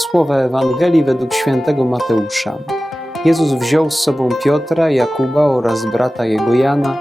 Słowa Ewangelii według świętego Mateusza. Jezus wziął z sobą Piotra, Jakuba oraz brata jego Jana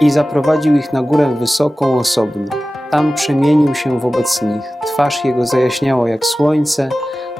i zaprowadził ich na górę wysoką osobno. Tam przemienił się wobec nich. Twarz jego zajaśniała jak słońce,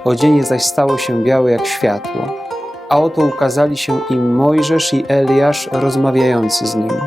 odzienie zaś stało się białe jak światło. A oto ukazali się im Mojżesz i Eliasz rozmawiający z nim.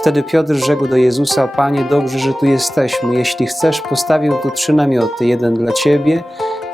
Wtedy Piotr rzekł do Jezusa: Panie, dobrze, że tu jesteśmy. Jeśli chcesz, postawię tu trzy namioty: jeden dla ciebie,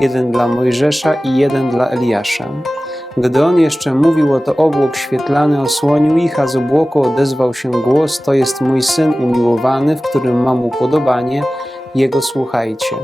jeden dla Mojżesza i jeden dla Eliasza. Gdy on jeszcze mówił, oto obłok świetlany osłonił ich, a z obłoku odezwał się głos: To jest mój syn umiłowany, w którym mam upodobanie, jego słuchajcie.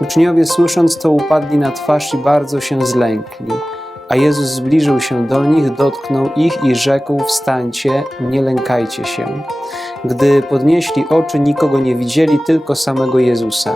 Uczniowie słysząc to upadli na twarz i bardzo się zlękli. A Jezus zbliżył się do nich, dotknął ich i rzekł: Wstańcie, nie lękajcie się. Gdy podnieśli oczy, nikogo nie widzieli, tylko samego Jezusa.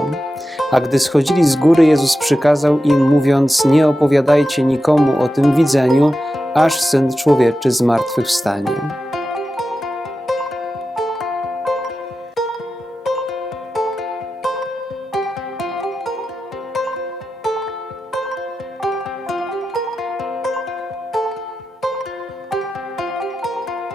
A gdy schodzili z góry, Jezus przykazał im, mówiąc: Nie opowiadajcie nikomu o tym widzeniu, aż syn człowieczy zmartwychwstanie.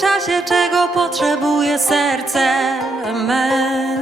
Czasie, czego potrzebuje serce me.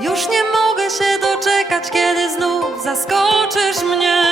Już nie mogę się doczekać, kiedy znów zaskoczysz mnie.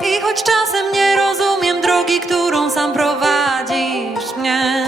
I choć czasem nie rozumiem drogi, którą sam prowadzisz mnie,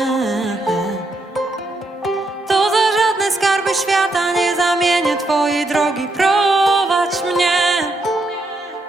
to za żadne skarby świata nie zamienię Twojej drogi. Prowadź mnie.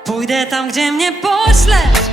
Pójdę tam, gdzie mnie poślesz.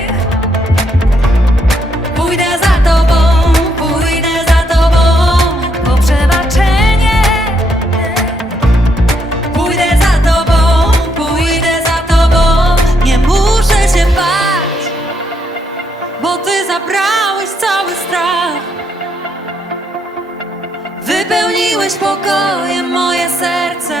Wypełniłeś pokojem moje serce.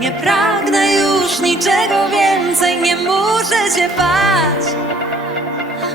Nie pragnę już niczego więcej, nie muszę się bać,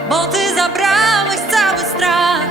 bo ty zabrałeś cały strach.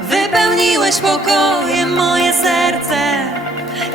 Wypełniłeś pokojem moje serce.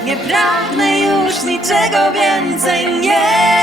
Nie pragnę już niczego więcej, nie